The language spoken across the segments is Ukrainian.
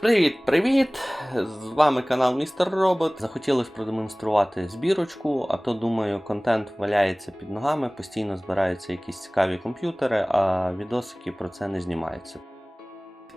Привіт-привіт! З вами канал Містер Робот. Захотілося продемонструвати збірочку, а то думаю, контент валяється під ногами, постійно збираються якісь цікаві комп'ютери, а відосики про це не знімаються.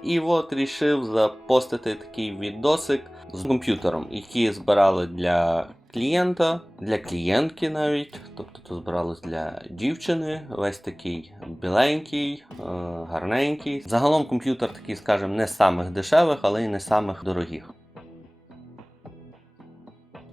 І от рішив запостити такий відосик з комп'ютером, який збирали для клієнта, для клієнтки навіть. Тобто тут збиралось для дівчини, весь такий біленький, е, гарненький. Загалом комп'ютер такий, скажімо, не самих дешевих, але й не самих дорогих.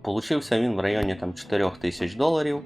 Получився він в районі там 4 тисяч доларів.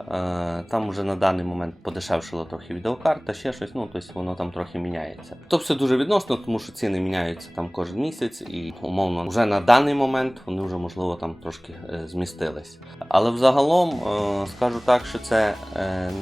Е, Там вже на даний момент подешевшила трохи відеокарта, ще щось, ну тобто воно там трохи міняється. То все дуже відносно, тому що ціни міняються там кожен місяць, і умовно вже на даний момент вони вже можливо там трошки е, змістились. Але взагалом е, скажу так, що це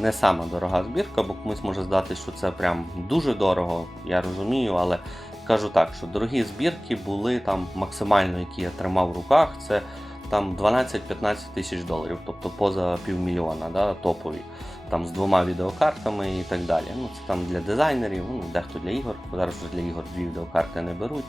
не сама дорога збірка, бо комусь може здатись, що це прям дуже дорого, я розумію, але скажу так, що дорогі збірки були там максимально, які я тримав в руках. Це там 12-15 тисяч доларів, тобто поза півмільйона, да, топові, там з двома відеокартами і так далі. Ну, це там для дизайнерів, ну, дехто для ігор, зараз вже для ігор дві відеокарти не беруть,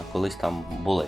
а колись там були.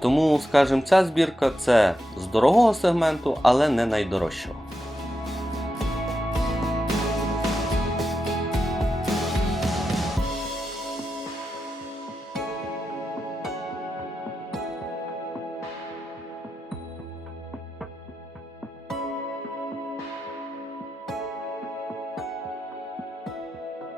Тому, скажімо, ця збірка це з дорогого сегменту, але не найдорожчого.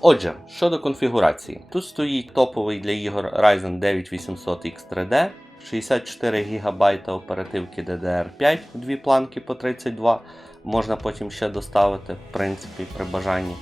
Отже, щодо конфігурації, тут стоїть топовий для ігор Ryzen 9 800X3D, 64 ГБ оперативки DDR5, дві планки по 32, можна потім ще доставити, в принципі, при бажанні.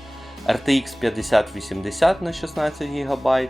RTX 5080 на 16 ГБ,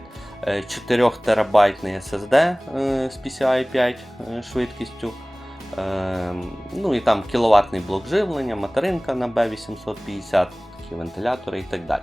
4 терабайтний SSD з PCI 5 е, швидкістю. Е, Ну і там кіловатний блок живлення, материнка на B850, такі вентилятори і так далі.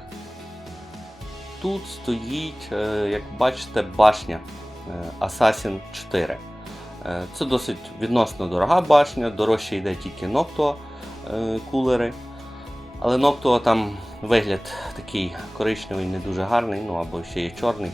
Тут стоїть, е, як бачите, башня е, Assassin 4. Е, Це досить відносно дорога башня, дорожче йде тільки Noctua кулери. Але Noctua там вигляд такий коричневий, не дуже гарний, ну або ще є чорний.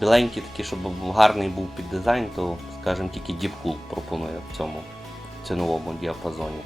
Біленький такий, щоб гарний був під дизайн, то, скажімо, тільки Deepcool пропонує в цьому ціновому діапазоні.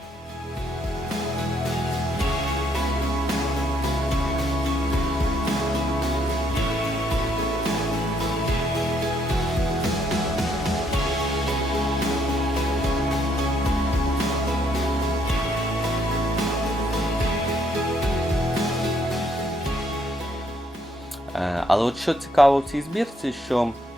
Але от що цікаво в цій збірці, що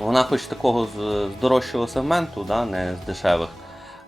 вона хоч такого з, дорожчого сегменту, да, не з дешевих,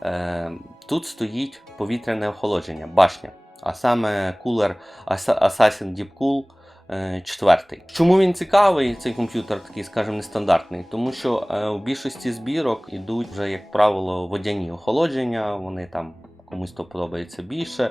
е, тут стоїть повітряне охолодження, башня. А саме кулер Assassin Deep Cool е, четвертий. Чому він цікавий, цей комп'ютер такий, скажімо, нестандартний? Тому що е, у більшості збірок ідуть вже, як правило, водяні охолодження, вони там комусь то подобається більше.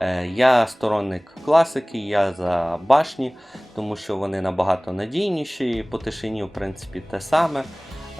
Е, Я сторонник класики, я за башні, тому що вони набагато надійніші, по тишині, в принципі, те саме.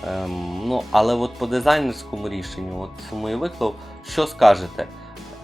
Ем, ну, але от по дизайнерському рішенню, от мій виклав, що скажете?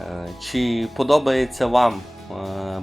Е, Чи подобається вам е,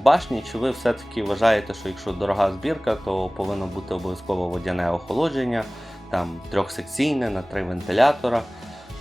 башні, чи ви все-таки вважаєте, що якщо дорога збірка, то повинно бути обов'язково водяне охолодження, там трьохсекційне на три вентилятора?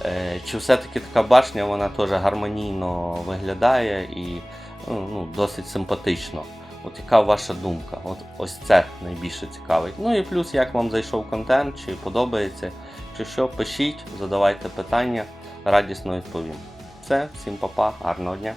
Е, Чи все-таки така башня вона теж гармонійно виглядає і ну, ну, досить симпатично? От яка ваша думка? От ось це найбільше цікавить. Ну і плюс, як вам зайшов контент, чи подобається, чи що, пишіть, задавайте питання, радісно відповім. Все, всім па-па, гарного дня!